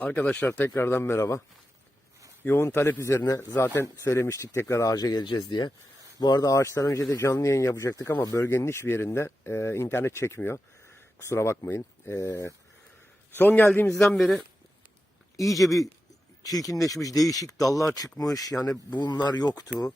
Arkadaşlar tekrardan merhaba. Yoğun talep üzerine zaten söylemiştik tekrar ağaca geleceğiz diye. Bu arada ağaçtan önce de canlı yayın yapacaktık ama bölgenin hiçbir yerinde e, internet çekmiyor. Kusura bakmayın. E, son geldiğimizden beri iyice bir çirkinleşmiş, değişik dallar çıkmış. Yani bunlar yoktu.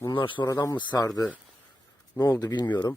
Bunlar sonradan mı sardı? Ne oldu bilmiyorum.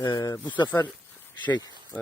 E, bu sefer şey e,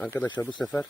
arkadaşlar bu sefer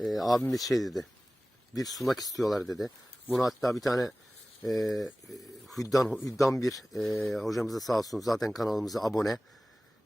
e, abimiz şey dedi. Bir sunak istiyorlar dedi. Bunu hatta bir tane e, Hüddan, Hüddan bir e, hocamıza sağ olsun zaten kanalımıza abone.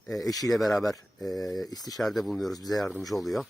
E, eşiyle beraber e, istişarede bulunuyoruz. Bize yardımcı oluyor.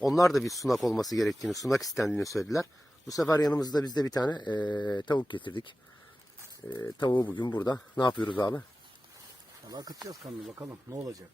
Onlar da bir sunak olması gerektiğini, sunak istendiğini söylediler. Bu sefer yanımızda biz de bir tane e, tavuk getirdik. E, tavuğu bugün burada. Ne yapıyoruz abi? Valla akıtacağız kanını bakalım ne olacak.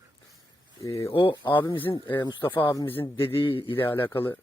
E, o abimizin, e, Mustafa abimizin dediği ile alakalı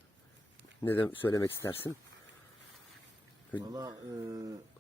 ne de söylemek istersin? Valla e,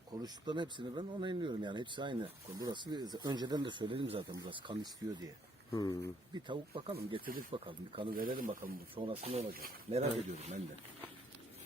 konuştukların hepsini ben onaylıyorum yani hepsi aynı. Burası bir- önceden de söyledim zaten burası kan istiyor diye. Hmm. Bir tavuk bakalım getirdik bakalım bir kanı verelim bakalım sonrası ne olacak. Merak ediyorum ben de.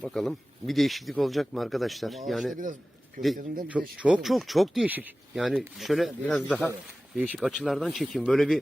Bakalım bir değişiklik olacak mı arkadaşlar? Ama yani biraz de- köklerinden çok çok olmuş. çok çok değişik. Yani şöyle değişmiş biraz daha bayağı. değişik açılardan çekeyim. Böyle bir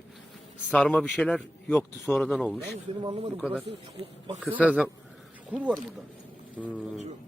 sarma bir şeyler yoktu sonradan olmuş. Yalnız benim anlamadım Bu kadar. burası çukur, baksana, Kısa zaman çukur var burada.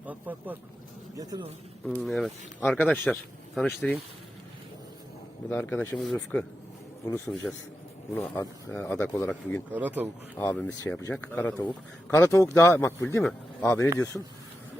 Bak bak bak. Getir onu. Hmm, evet. Arkadaşlar tanıştırayım. Bu da arkadaşımız Rıfkı. Bunu sunacağız. Bunu ad- e, adak olarak bugün Kara tavuk. abimiz şey yapacak. Kara tavuk. Kara tavuk daha makbul değil mi? Abi ne diyorsun?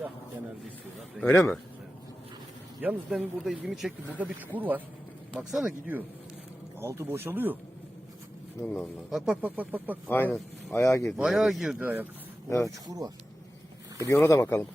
Ya genelde istiyorlar. Öyle mi? Yalnız benim burada ilgimi çekti. Burada bir çukur var. Baksana gidiyor. Altı boşalıyor. Allah Allah. Bak bak bak bak bak bak. Aynen. Ayağa girdi. Bayağı girdi ayak. Burada Evet. bir çukur var. E, Bir ona da bakalım.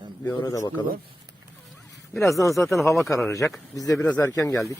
Yani Bir burada ona da çukur bakalım. var. Birazdan zaten hava kararacak. Biz de biraz erken geldik.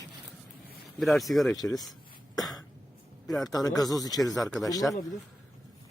Birer sigara içeriz. Birer tane gazoz içeriz arkadaşlar.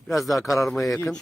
Biraz daha kararmaya yakın.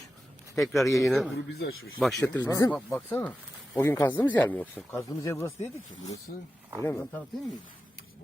Tekrar yayını Bunu biz açmıştık. başlatırız. Bak, Bizim bak, baksana. o gün kazdığımız yer mi yoksa? Kazdığımız yer burası değildi ki. Burası, Öyle mi? Ben tanıtayım mıydı?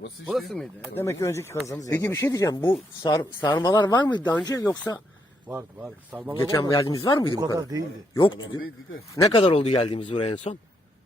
Burası işte. Burası mıydı? E, Demek ki önceki yer. Peki bir şey diyeceğim. Bu sar, sarmalar var mıydı daha önce yoksa Vardı vardı. Sarmalar geçen var mı? geldiğimiz var mıydı bu bu kadar kadar? değildi. Yoktu Kadar değil mi? Ne kadar oldu geldiğimiz buraya en son?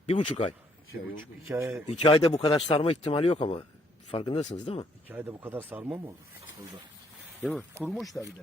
Bir buçuk ay. İki buçuk. İki, ay, İki ayda bu kadar sarma ihtimali yok ama. Farkındasınız değil mi? iki ayda bu kadar sarma mı olur? Burada. Değil mi? Kurumuş da bir de.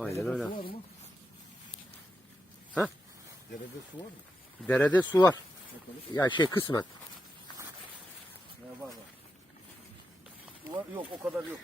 Aynen Derede öyle. Su var mı? Ha? Derede su var mı? Derede su var. Ya şey kısmen. Ne var var. Su var yok o kadar yok.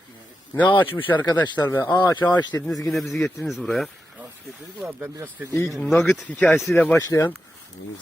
Ne ağaçmış arkadaşlar be. Ağaç ağaç dediniz yine bizi getirdiniz buraya. Ağaç getirdik var ben biraz İlk tedirginim. nugget hikayesiyle başlayan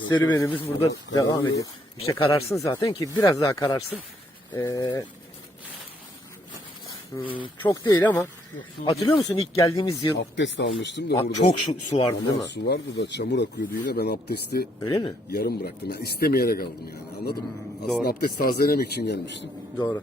serüvenimiz burada devam ediyor. İşte kararsın zaten ki biraz daha kararsın. Ee, çok değil ama hatırlıyor musun ilk geldiğimiz yıl Abdest almıştım da Aa, burada. çok su, su vardı Ama değil mi? su vardı da çamur akıyordu yine. Ben abdesti Öyle mi? yarım bıraktım. Yani istemeyerek aldım yani. Anladın mı? Aslında doğru. abdest tazelemek için gelmiştim. Doğru.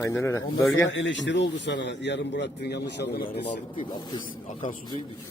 Aynen öyle. Ondan Bölge sonra eleştiri oldu sana. Yarın bıraktın yanlış aldın Yarım abdesti. aldık değil. Abdest akan su değildi ki.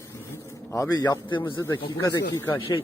Abi yaptığımızı dakika dakika şey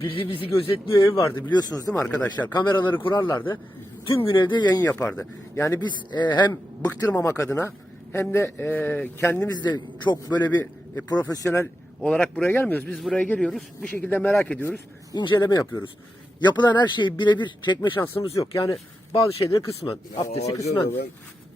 bizi bizi gözetliyor ev vardı biliyorsunuz değil mi arkadaşlar? Kameraları kurarlardı. Tüm gün evde yayın yapardı. Yani biz e, hem bıktırmamak adına hem de e, kendimiz de çok böyle bir e, profesyonel olarak buraya gelmiyoruz. Biz buraya geliyoruz. Bir şekilde merak ediyoruz. inceleme yapıyoruz. Yapılan her şeyi birebir çekme şansımız yok. Yani bazı şeyleri kısmen. Abdesti Ağaca kısmen. ben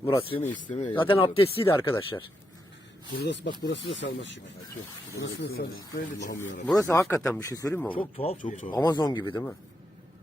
Murat. Seni istemeye Zaten geldim. abdestliydi arkadaşlar. Burası bak burası da sarmaşık. Burası da sarmaşık. Burası hakikaten bir şey söyleyeyim mi ama? Çok tuhaf. Çok tuhaf. Amazon gibi değil mi?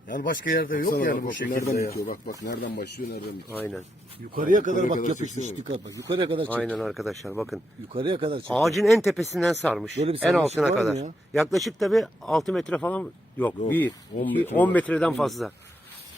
Yani başka yerde yok Sana yani bak, bu bak, şekilde nereden ya. bitiyor? Bak bak nereden başlıyor nereden bitiyor. Aynen. Yukarıya kadar Yukarıya bak kadar yapışmış çeksene. dikkat bak. Yukarıya kadar çek. Aynen arkadaşlar bakın. Yukarıya kadar çek. Ağacın en tepesinden sarmış. Böyle bir en altına var mı kadar. ya? Yaklaşık tabi 6 metre falan yok. Yok, 1, 10 10, metre 10 var. metreden fazla.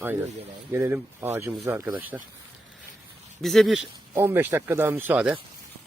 Aynen. gel abi. Gelelim ağacımıza arkadaşlar. Bize bir 15 dakika daha müsaade.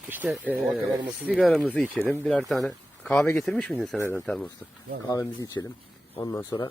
İşte e, kararmasın mı? sigaramızı içelim. Birer tane kahve getirmiş miydin sen evden termosta? Kahvemizi içelim. Ondan sonra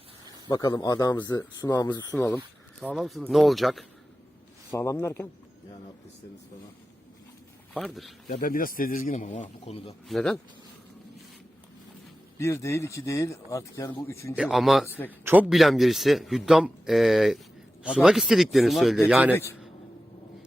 bakalım adamımızı, sunağımızı sunalım. Sağlamsınız. Ne olacak? Sağlam derken? Yani abdestleriniz falan. Vardır. Ya ben biraz tedirginim ama bu konuda. Neden? Bir değil iki değil artık yani bu üçüncü. E ama istek. çok bilen birisi Hüddam e, sunak Adam istediklerini sunak söyledi. Yani.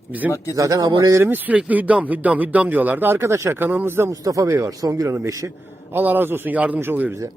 Bizim getirdik zaten ama- abonelerimiz sürekli hüddam hüddam hüddam diyorlardı. Arkadaşlar kanalımızda Mustafa Bey var. Songül Hanım eşi. Allah razı olsun yardımcı oluyor bize.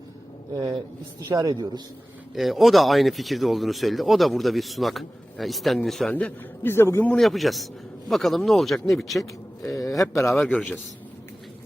Ee, istişare ediyoruz. Ee, o da aynı fikirde olduğunu söyledi. O da burada bir sunak e, istendiğini söyledi. Biz de bugün bunu yapacağız. Bakalım ne olacak ne bitecek Ee, hep beraber göreceğiz.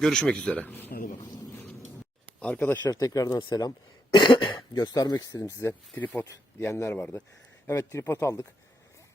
Görüşmek üzere. Arkadaşlar tekrardan selam. Göstermek istedim size. Tripod diyenler vardı. Evet tripod aldık.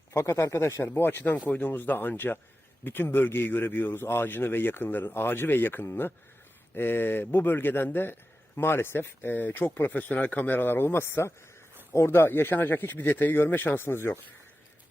Fakat arkadaşlar bu açıdan koyduğumuzda anca bütün bölgeyi görebiliyoruz. Ağacını ve yakınların, ağacı ve yakınını. Ee, bu bölgeden de maalesef e, çok profesyonel kameralar olmazsa orada yaşanacak hiçbir detayı görme şansınız yok.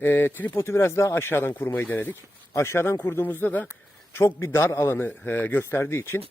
E, tripodu biraz daha aşağıdan kurmayı denedik. Aşağıdan kurduğumuzda da çok bir dar alanı e, gösterdiği için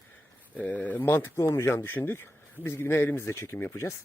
e, mantıklı olmayacağını düşündük. Biz yine elimizle çekim yapacağız.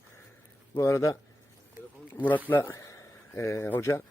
Bu arada Murat'la e, hoca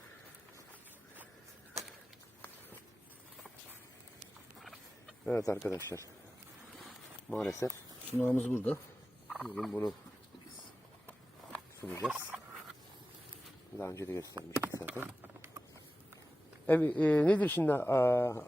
Evet arkadaşlar. Maalesef Sunağımız burada. Bugün bunu sunacağız. Daha önce de göstermiştik zaten. Evet, e, nedir şimdi e,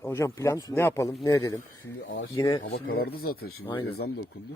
hocam plan? Ne yapalım? Ne edelim? Şimdi ağaç Yine- hava karardı zaten şimdi. Aynen. Ezan da okundu.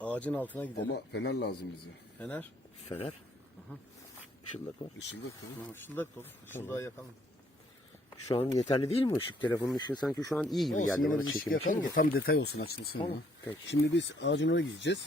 Ağacın altına gidelim. Ama fener lazım bize. Fener. Fener. Işıldak var. Işıldak tabii. Işıldak dolu. Işıldağı yakalım. Şu an yeterli değil mi ışık? Telefonun ışığı sanki şu an iyi gibi Olsun geldi yine bana bir ışık çekim yakalım için. ki tam detay olsun açılsın. Tamam, ya. peki. Şimdi biz ağacın oraya gideceğiz.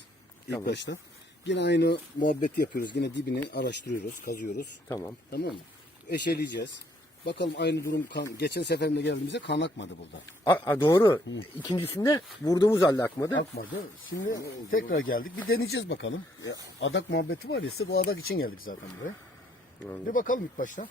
İlk Tamam. başta. Yine aynı muhabbeti yapıyoruz. Yine dibini araştırıyoruz, kazıyoruz. Tamam. Tamam mı? Eşeleyeceğiz. Bakalım aynı durum kan, geçen seferinde geldiğimizde kan akmadı burada. A, a, doğru. İkincisinde vurduğumuz halde akmadı. Akmadı. Şimdi tekrar geldik. Bir deneyeceğiz bakalım. Ya, adak muhabbeti var ya size bu adak için geldik zaten buraya. Bir bakalım ilk başta.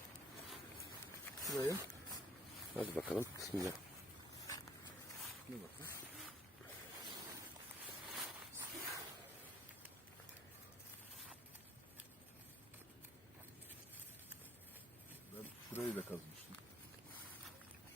Şuraya. Hadi bakalım. Bismillah. Ben şurayı da kazmıştım.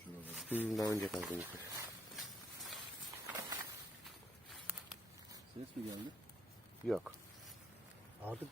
Şuraları. Daha önce kaldığımız. Ses mi geldi? Yok. Artık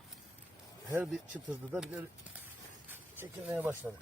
her bir çıtırdıda bir de çekilmeye başladık.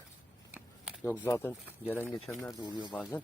Yok zaten gelen geçenler de oluyor bazen.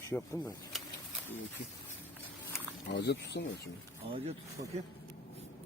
Bir şey yaptın mı? Ağaca tutsana şunu. Ağaca tut bakayım.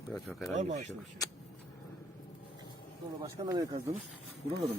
Yok yok Var herhangi mı bir şey yok. şey? Sonra başka nereye kazdınız? Burada mı?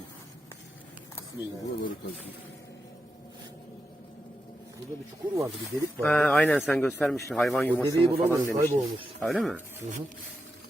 Bismillah. Buraları kazdım. Burada bir çukur vardı, bir delik Ha, vardı. aynen sen göstermiştin hayvan yuvası deliği mı falan demiştin. kaybolmuş. Öyle mi?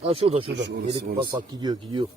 Ha şurada şurada. Şu orası, delik bak orası. bak gidiyor gidiyor.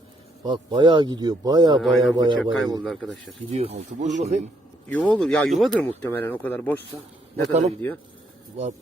Bak bayağı gidiyor. Bayağı Aynen, bayağı bıçak bayağı bayağı. kayboldu arkadaşlar. Gidiyor. Altı boş Dur mu bakayım. Yuva olur. Ya yuvadır muhtemelen o kadar boşsa. Ne kadar Bakalım. gidiyor? Bak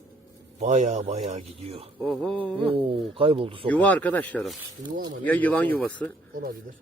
bayağı bayağı gidiyor. Oho. Oo kayboldu sokak. Yuva arkadaşlar o. Yuva ama ne Ya yılan yuva? yuvası. Olabilir.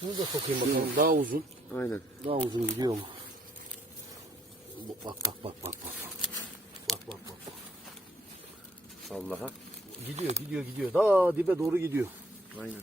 Şunu da sokayım bakalım. Daha uzun. Aynen. Daha uzun gidiyor mu? Bak bak bak bak bak. Bak bak bak. bak. Allah'a. Gidiyor gidiyor gidiyor. Daha dibe doğru gidiyor. Aynen.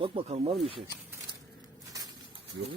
Bak bakalım var mı bir şey? Yok.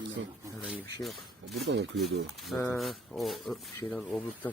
Baksana. Herhangi bir şey yok. Buradan akıyordu o. Ha, o ö, şeyden obruktan.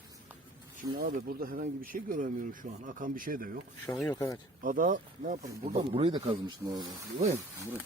Şimdi abi burada herhangi bir şey göremiyorum şu an. Akan bir şey de yok. Şu an yok evet. Ada ne yapalım? Burada Bak mı? burayı da kazmıştım orada. Buraya mı?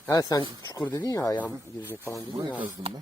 Ha sen çukur dedin ya ayağım girecek falan dedin Burayı ya. kazdım ben.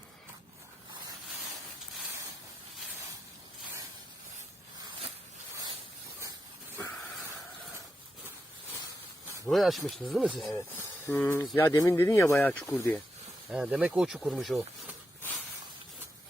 Burayı açmıştınız değil mi siz? Evet. Hmm, ya demin dedin ya bayağı çukur diye. He, demek o çukurmuş o.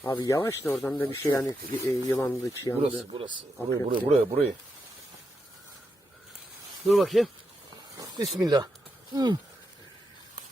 Abi yavaş da oradan da bir şey yani e, yılandı, çıyandı. Burası burası. Buraya, Buraya buraya buraya buraya. Dur bakayım. Bismillah. Hmm.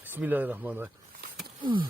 Bismillahirrahmanirrahim. Hmm.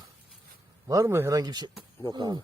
Var mı herhangi bir şey? Yok abi.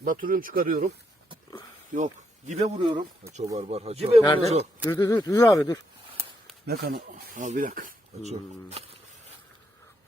Batırıyorum çıkarıyorum. Yok. Dibe vuruyorum. Haço var var haço. Cibe Nerede? vuruyorum. Dur dur dur dur abi dur. Ne kanı? Abi bir dakika. Haço.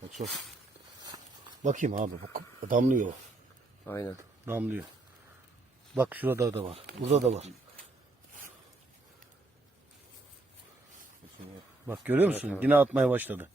Haço. Bakayım abi bak. Damlıyor. Aynen. Damlıyor. Bak şurada da var. Burada da var. Bak görüyor musun? Yine atmaya başladı.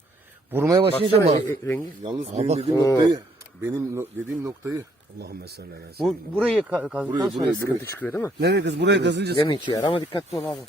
Vurmaya başlayınca mı? e- e- rengi. Yalnız Aa, benim bak, dediğim o. noktayı benim no- dediğim noktayı Allah'ım mesela. Bu, burayı ka- kazdıktan Burayı, sonra burayı, sıkıntı burayı. çıkıyor değil mi? Nereye kız? Buraya kazınca Deminki yer ama dikkatli ol abi.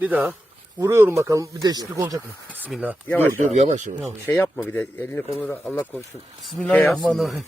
Bir daha. Vuruyorum bakalım bir değişiklik olacak mı? Bismillah. Yavaş dur dur abi. yavaş yavaş. Şey yapma bir de elini kolunu da Allah korusun. Bismillahirrahmanirrahim.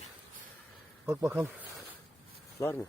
Bak bakalım. Var mı?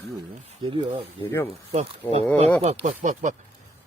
Gidiyor ya. Geliyor abi. Geliyor mu? Bak bak Oo. bak bak bak bak bak.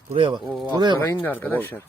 Buraya bak. O Buraya bak. indi arkadaşlar.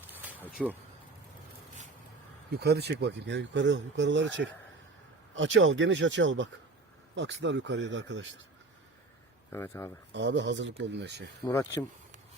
Açıyor. Yukarı çek bakayım ya. Yukarı yukarıları çek. Açı al, geniş açı al bak. Baksınlar yukarıya da arkadaşlar. Evet abi. Abi hazırlıklı olun her şey. Muratçım.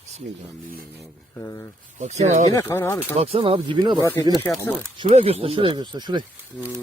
Bismillah bilmiyorum abi. He. Baksana Yine, abi. yine kan abi. Kan. Baksana abi dibine bak. Murat dibine. şey yapsana. Şuraya göster, şuraya göster, şuraya.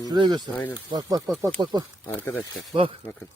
Şuraya göster. aynen. Bak bak bak bak bak bak. Arkadaşlar. Bak. Bakın.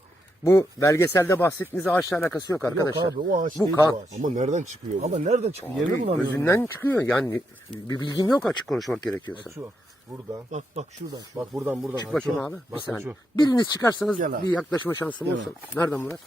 Bu belgeselde bahsettiğiniz ağaçla alakası yok arkadaşlar. Yok abi o ağaç bu değil kan. bu ağaç. Ama nereden çıkıyor bu? Ama nereden çıkıyor? Yerini bulamıyorum. özünden çıkıyor. Yani bir bilgim yok açık konuşmak gerekiyorsa. Açıyor. Buradan. Bak bak şuradan. şuradan. Bak buradan buradan. Çık bakayım abi. Bir Bak saniye. açıyor. Biriniz çıkarsanız Gel abi. bir yaklaşma şansım olsa. Nereden Murat?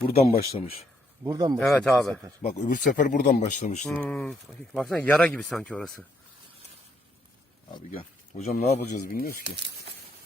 Buradan başlamış. Buradan bak. Evet abi. Bak öbür sefer buradan başlamıştı. Hmm, baksana yara gibi sanki orası. Abi gel. Hocam ne yapacağız bilmiyoruz ki.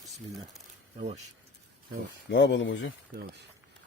Bismillah. Yavaş. Ne yapalım hocam? Yavaş.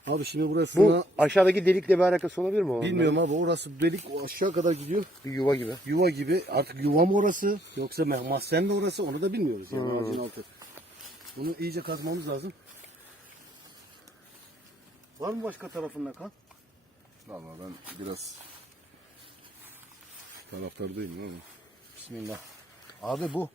Abi şimdi burası Bu aşağıdaki delikle bir alakası olabilir mi? o? bilmiyorum abi orası delik o aşağı kadar gidiyor. Bir yuva gibi. Yuva gibi artık yuva mı orası yoksa mahzen de orası onu da bilmiyoruz yani Hmm. ağacın altı. Bunu iyice kazmamız lazım. Var mı başka tarafında kan? Valla ben biraz taraftardayım ama. Bismillah. Abi bu.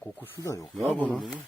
Kokusu da yok. Ne ya yapalım bunun. bunu?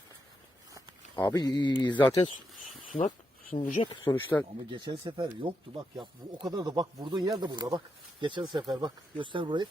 Abi zaten su- sunak sunulacak. Sonuçta Ama geçen sefer yoktu bak ya. Bu- O kadar da bak vurduğun yer de burada bak. Geçen sefer bak göster burayı.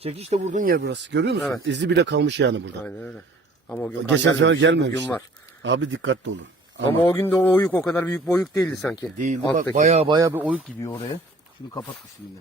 Çekiçle vurduğun yer burası. Görüyor musun? Evet. İzi bile kalmış yani burada. aynen öyle. Ama o gün Geçen sefer gelmemiş. Bugün var. Abi dikkatli olun. Ama, o gün de o oyuk o kadar büyük bir oyuk değildi sanki. Değildi Alttaki. bak baya baya bir oyuk gidiyor oraya. Şunu kapat bismillah.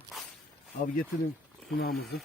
Abi getirin sunağımızı.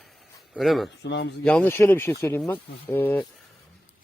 Öyle mi? Sunağımızı getirin. Yalnız şöyle bir şey söyleyeyim ben. Ee,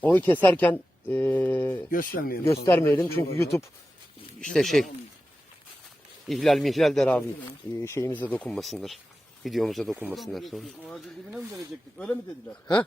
onu keserken ee, göstermeyelim. göstermeyelim Şey çünkü YouTube işte şey ihlal mihlal der abi. Ee, şeyimize dokunmasınlar. Videomuza dokunmasınlar sonra. Ağacın dibine mi verecektik? Öyle mi dediler? Ha?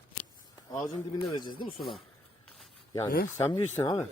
Ağacın dibine vereceğiz değil mi sunağı? Yani sen bilirsin abi.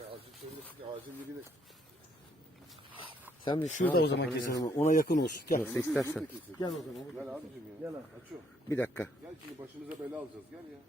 Sen bilirsin. Şurada o zaman keselim. Ona yakın olsun. Gel. Nasıl istersen. Gel o zaman. Gel abicim ya. Gel abi. Açıyor. Bir dakika. Gel şimdi başımıza bela alacağız. Gel ya.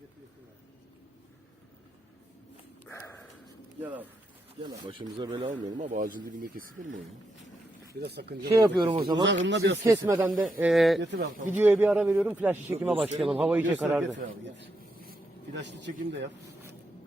Gel abi. Gel abi. Başımıza bela almayalım ama ağacın dibinde kesilir mi o ya? Biraz sakınca. Şey yapıyorum o zaman. Uzağında Siz biraz kesin. kesmeden de Getir abi, tamam. videoya bir ara veriyorum. Flash çekime başlayalım. Hava iyice Göster, karardı. getir abi, getir. Flaşlı çekim de yap.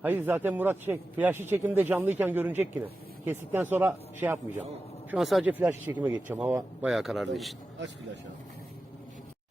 Hayır zaten Murat şey flashlı çekimde canlıyken görünecek yine. Kestikten sonra şey yapmayacağım. Şu an sadece flashlı çekime geçeceğim. Hava bayağı karardığı için. Aç flaş abi.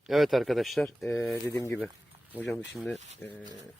Evet arkadaşlar eee, dediğim gibi hocam şimdi eee,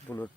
bunu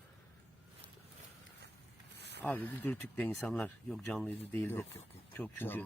Abi bir dürtükte insanlar yok canlı yüzü değildi. Çok çünkü.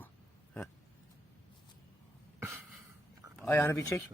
Heh. Ayağını bir çek.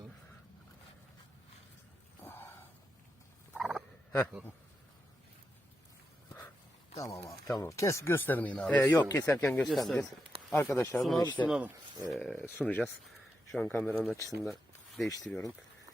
Tamam abi. Tamam. Kes göstermeyin abi. Ee, yok keserken göstermeyeceğiz. Arkadaşlar Sun bunu işte sunalım. eee, sunacağız. Şu an kameranın açısını da değiştiriyorum.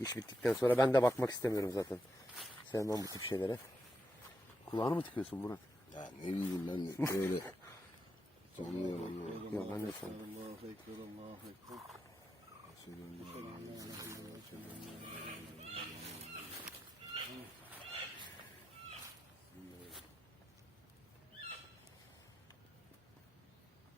İş bittikten sonra ben de bakmak istemiyorum zaten. Sevmem bu tip şeylere. Kulağını mı tıkıyorsun Murat? Ya ne bileyim ben de öyle. Sanmıyorum ya. Yok ben de sandım.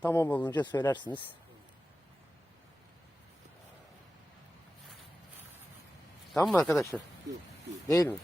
Tamam olunca söylersiniz. Tamam mı arkadaşlar? Değil mi?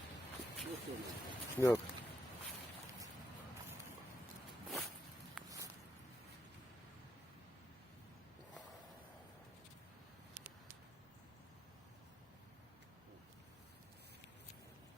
Yok.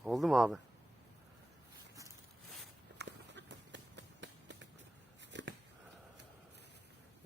Oldu mu abi?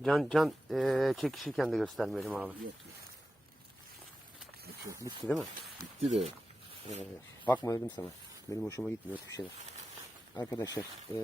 Can can e, çekişirken de göstermeyelim abi. Bitti değil mi? Bitti de. Ee, bakma dedim sana. Benim hoşuma gitmiyor hiçbir şeyler. Arkadaşlar e, e,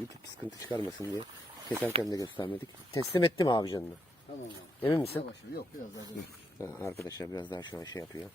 YouTube sıkıntı çıkarmasın diye keserken de göstermedik. Teslim ettim abi canını. Tamam. Emin misin? Yok biraz daha. Ha, arkadaşlar biraz daha şu an şey yapıyor.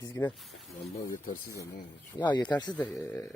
Dizgine. Vallahi yetersiz ama. Çok... Ya yetersiz de e,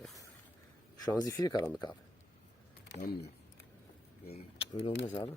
şu an zifiri karanlık abi. yanmıyor. Yani Öyle olmaz abi.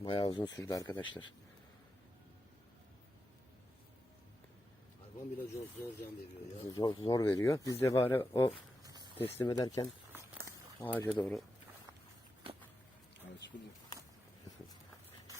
Bayağı uzun sürdü arkadaşlar. Hayvan bile zor, zor can veriyor ya. Zor, zor veriyor. Biz de bari o teslim ederken ağaca doğru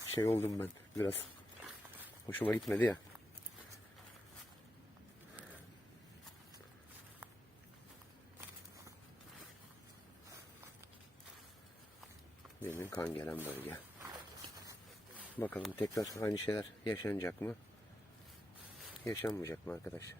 şey oldum ben biraz. Hoşuma gitmedi ya. Demin kan gelen bölge. Bakalım tekrar aynı şeyler yaşanacak mı? Yaşanmayacak mı arkadaşlar?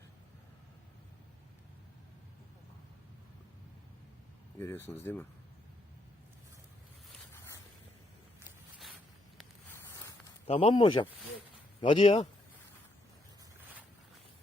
Görüyorsunuz değil mi? Tamam mı hocam? Hadi ya.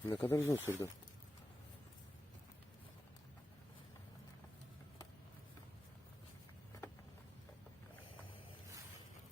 Ne kadar uzun sürdü.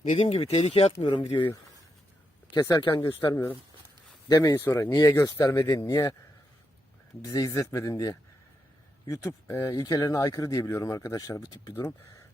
Dediğim gibi tehlikeye atmıyorum videoyu. Keserken göstermiyorum. Demeyin sonra niye göstermedin, niye bize izletmedin diye. YouTube e, ilkelerine aykırı diye biliyorum arkadaşlar bu tip bir durum.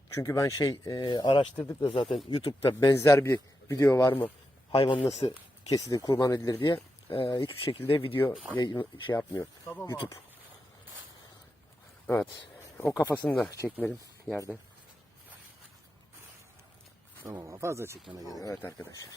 Çünkü ben şey e, araştırdık da zaten YouTube'da benzer bir video var mı? Hayvan nasıl kesilir, kurban edilir diye. E, hiçbir şekilde video yayın- şey yapmıyor. Tamam YouTube. Evet. O kafasını da çekmedim yerde. Tamam ama fazla çekmene gerek yok. Evet arkadaşlar.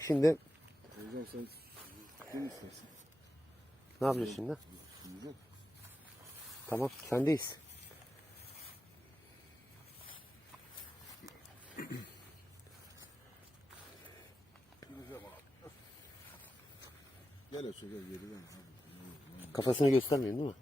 Şimdi Hocam sen kim istersin? ne yapıyorsun şimdi? Tamam sendeyiz. Gel Öçe gel geriden. Kafasını göstermeyeyim değil mi?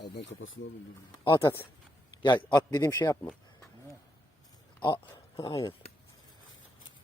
Al ben kafasını alayım. At at. Ya at dediğim şey yapma. A aynen.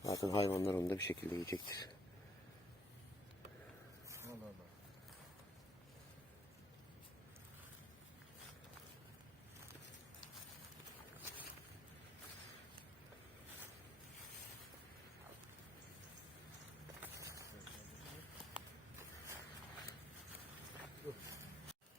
Zaten hayvanlar onu da bir şekilde yiyecektir.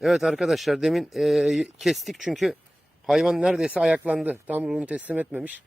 Evet arkadaşlar demin e, kestik çünkü hayvan neredeyse ayaklandı. Tam ruhunu teslim etmemiş.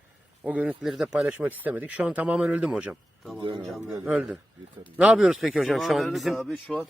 O görüntüleri de paylaşmak istemedik. Şu an tamamen öldü mü hocam? Tamam hocam. Öldü. Yeter. Ne yapıyoruz peki hocam şu an bizim Abi şu an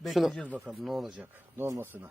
bekleyeceğiz bakalım ne olacak. Ne olmasına.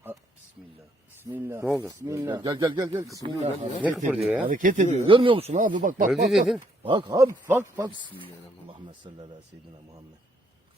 Ha, bismillah. Bismillah. Ne oldu? Bismillah. Gel gel gel gel. Bismillah. Ne kıpırdıyor ya? Hareket ediyor. Görmüyor musun abi? Bak bak Öldü bak. dedin. Bak Bak abi bak bak. Bismillahirrahmanirrahim. Allahümme salli ala seyyidina Muhammed.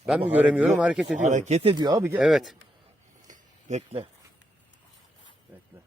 Ben Ama mi göremiyorum yok, hareket ediyor. Hareket ediyor abi. Gel. Evet. Bekle. Bekle.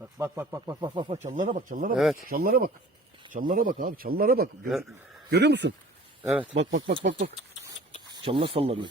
Bak bak bak bak bak bak bak bak çalılara bak çalılara bak. Evet. Çalılara bak. Çalılara bak abi çalılara bak. Gör- Görüyor musun? Evet. Bak bak bak bak bak. Çalılar sallanıyor.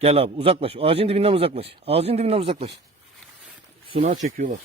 Gel abi uzaklaş. Ağacın dibinden uzaklaş. Ağacın dibinden uzaklaş. Sunağı çekiyorlar.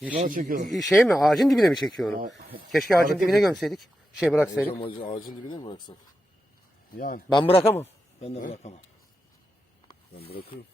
Sunağı çekiyorlar. Şey, mi ağacın dibine mi çekiyor onu? Keşke ağacın Hareket dibine gömseydik. Şey bıraksaydık. Hocam ağacın, ağacın dibine mi bıraksak? Yani Ben bırakamam. ben de bırakamam. Ben bırakırım.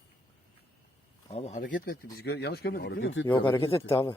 Abi hareket etti. Biz gö- yanlış görmedik değil mi? Etti. Yok hareket etti abi.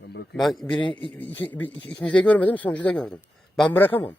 Ben bırakıyorum. Ben birini, iki, bir- iki, ikinizi de görmedim sonucu da gördüm. Ben bırakamam.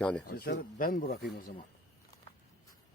Yani. Sen- ben bırakayım o zaman.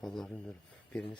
Vallahi bilmiyorum. Biriniz.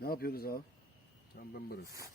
Ne yapıyoruz abi? Ben, ben bırakıyorum.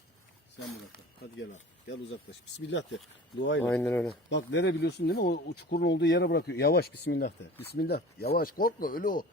Sen bırak. Hadi gel abi. Gel uzaklaş. Bismillah de. Duayla. Aynen öyle. Bak nere biliyorsun değil mi? O, o çukurun olduğu yere bırakıyor. Yavaş bismillah de. Bismillah. Yavaş korkma öyle o.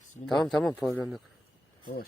Bismillah. Tamam tamam problem yok. Yavaş.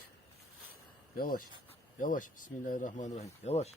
Yavaş. Yavaş. Bismillahirrahmanirrahim. Yavaş.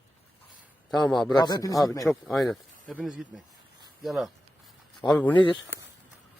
Tamam abi bıraksın. hepiniz Abi gitmeyin. çok aynen. Hepiniz gitmeyin. Gel abi. Abi bu nedir?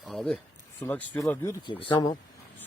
Abi sunak istiyorlar diyorduk ya biz. Tamam.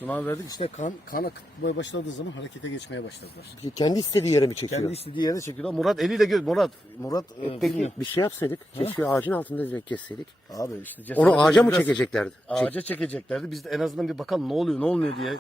Sunağı verdik işte kan, kan akıtmaya başladığı zaman harekete geçmeye başladılar. Kendi istediği yere mi çekiyor? Kendi istediği yere çekiyorlar. Murat eliyle gör. Murat. Murat e, E, Peki bilmiyor. bir şey yapsaydık. Keşke ağacın altında direkt kesseydik. Abi işte Onu ağaca mı çekeceklerdi? Çek- Ağaca çekeceklerdi. Biz de en azından bir bakalım ne oluyor ne olmuyor diye.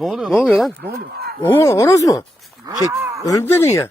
Ne oluyor? Ne oluyor lan? Ne oluyor? Oo horoz mu? Çek. Öldü dedin ya.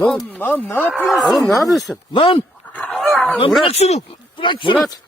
Lan lan ne yapıyorsun? Oğlum ne yapıyorsun? Lan! Lan Murat! bırak şunu! Bırak şunu! Murat.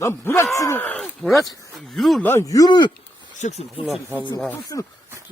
Lan bırak şunu! Murat. Yürü lan yürü! Çek şunu, Allah tut şunu, Allah. tut şunu.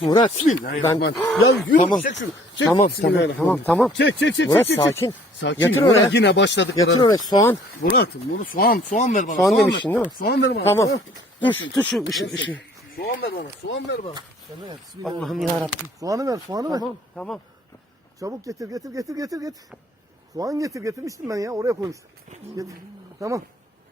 Murat ben Bismillahirrahmanirrahim. Ya yürü Tamam. çek şunu. Çek. tamam tamam tamam tamam. Çek çek çek Murat çek çek. sakin. Sakin. Yatır Murat, oraya. Yine başladık. Yatır oraya soğan. Murat bunu soğan soğan ver bana. Soğan ver. demiştin değil mi? Soğan ver bana. Tamam. Soğan, Dur tut şu ışığı ışığı. soğan ver bana. Soğan ver bana. Sen ver. Bismillah. Allah'ım ya Rabbim. Soğanı ver. Soğanı ver. Tamam tamam. Çabuk getir getir getir getir getir. Soğan getir getirmiştim ben ya oraya koymuştum. Getir. Tamam.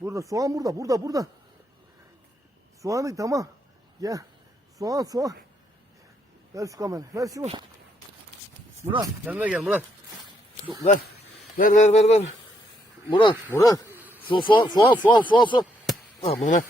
Burada soğan burada burada burada. Soğanı tamam. Gel. Soğan soğan. Ver şu kamerayı. Ver şunu. Murat kendine gel Murat. Ver. Ver ver ver ver. Murat Murat. So, soğan soğan soğan soğan soğan. Ha bunu ver.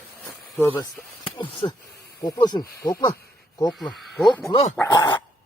Tövbe estağfurullah. Kokla şunu. Kokla. Kokla. Kokla.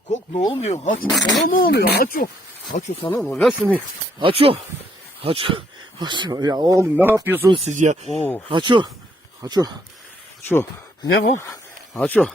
Kok ne oluyor? Aç sana ne oluyor? Aç o. Aç o sana oluyor? Ver şunu. Aç o. Aç o. Ya oğlum ne yapıyorsunuz siz ya? Oo. Aç o. Aç o. Aç o. Ne bu? Aç o.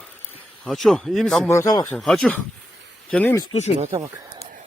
Aç o. İyi misin? Tam Murat'a bak sen. Aç o. Kendin iyi misin? Tut şunu. Murat'a bak.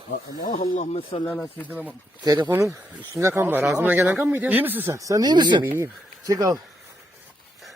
Allah Allah mesela ala seyyidina. Telefonun üstünde kan var. Ağzına gelen kan mıydı? İyi misin sen? Sen iyi misin? İyiyim iyiyim. Çek al.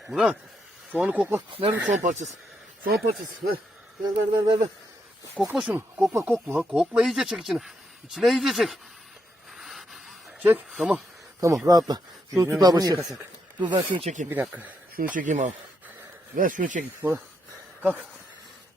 Murat. Soğanı kokla. Nerede soğan parçası? Soğan parçası. Ver. Ver ver ver ver. ver. Kokla şunu. Kokla kokla. Kokla iyice çek içine. İçine iyice çek. Çek. Tamam. Tamam rahatla. Şunu tut abi. yıkasak. Dur ben şunu çekeyim. Bir dakika. Şunu çekeyim abi. Ver şunu çekeyim. Murat. Kalk.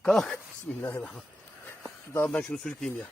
Kalk. Bismillahirrahmanirrahim. Daha ben şunu sürükleyeyim ya.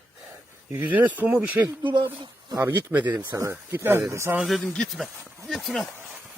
Yüzüne su mu bir şey? Dur abi dur. Abi gitme dedim sana. Gitme Gel. dedim. Sana dedim gitme. Gitme.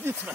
Gitme.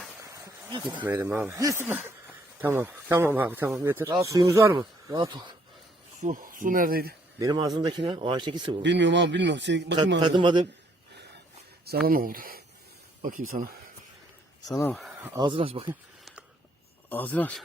Gitme dedim abi. Gitme. Tamam. Tamam abi tamam yeter. Rahat ol. Suyumuz var mı? Rahat ol. Su, su neredeydi? Benim ağzımdaki ne? O ağaçtaki su bu. Bilmiyorum abi bilmiyorum. Seni Ta- adı Sana ne oldu? Bakayım sana. Sana ağzını aç bakayım. Ağzını aç.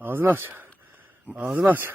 Ağzını aç. Ağzını aç.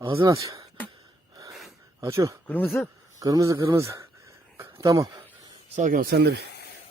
Ağzını aç. Aç o. kırmızı. Kırmızı kırmızı. Tamam. Sakin ol sen de bir.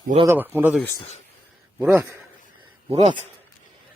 Murat'a bak. Murat'a göster. Murat. Murat.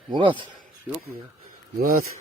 Murat. Su yok mu ya? Murat.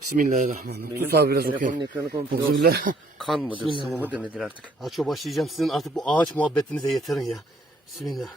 Bismillahirrahmanirrahim. Tut abi biraz telefonun okuyalım. ekranı komple olsun. Bismillah. Kan mıdır, sıvı mıdır nedir artık? Aço başlayacağım sizin artık bu ağaç muhabbetinize yeterin ya. Bismillah.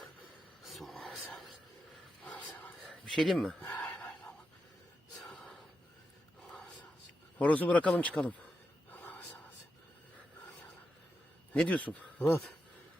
Bir şey diyeyim mi? Horozu bırakalım çıkalım. Ne diyorsun? Murat.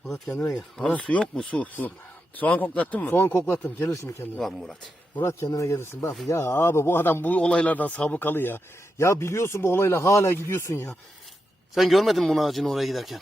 Murat kendine gel. Abi Murat. su yok mu su su? Soğan koklattın mı? Soğan koklattım. Gelir şimdi kendine. Ulan Murat. Murat kendine gelirsin. Bak ya abi bu adam bu olaylardan sabıkalı ya. Ya biliyorsun bu olayla hala gidiyorsun ya. Sen görmedin mi bunun ağacını oraya giderken?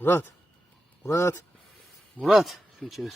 Murat. Murat. Murat. Şunu çevir.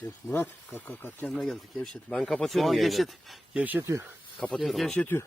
Çevir. Murat. Kalk kalk kalk kendine geldik. Gevşet. Ben kapatıyorum Soğan yayını. gevşet. Gevşetiyor. Kapatıyorum Ge- abi. Gevşetiyor.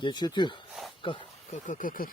Gevşetiyor. Kalk kalk kalk kalk. kalk.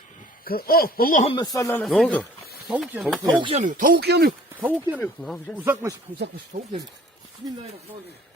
kalk. Oh, Allah'ım salli ala Ne oldu? Tavuk yanıyor. Tavuk Tavuk, yanıyor. Tavuk yanıyor. Tavuk yanıyor. Ne yapacağız? Uzaklaş. Uzaklaş. Tavuk yanıyor. Bismillahirrahmanirrahim.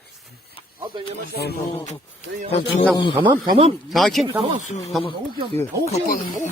Tamam, tamam, tamam, tamam. Sakin. Tamam. Tamam. Tavuk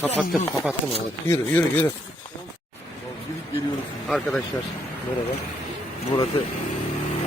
Kapattım, kapattım abi. Yürü, yürü, yürü. Arkadaşlar, merhaba. Murat'ı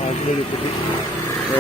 acile getirdik. Ee,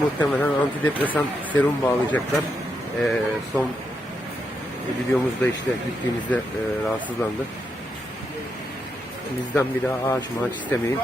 muhtemelen antidepresan serum bağlayacaklar. Ee, son videomuzda işte gittiğimizde e, rahatsızlandı. Bizden bir daha ağaç maaç istemeyin.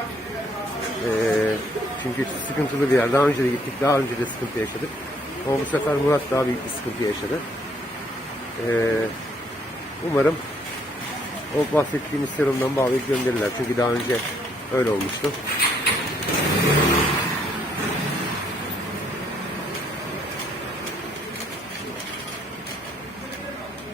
Ee, çünkü sıkıntılı bir yer. Daha önce de gittik, daha önce de sıkıntı yaşadık. Ama bu sefer Murat daha büyük bir sıkıntı yaşadı. Ee, umarım o bahsettiğimiz serumdan bağlayıp gönderirler. Çünkü daha önce öyle olmuştu.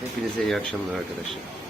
Hepinize iyi akşamlar arkadaşlar.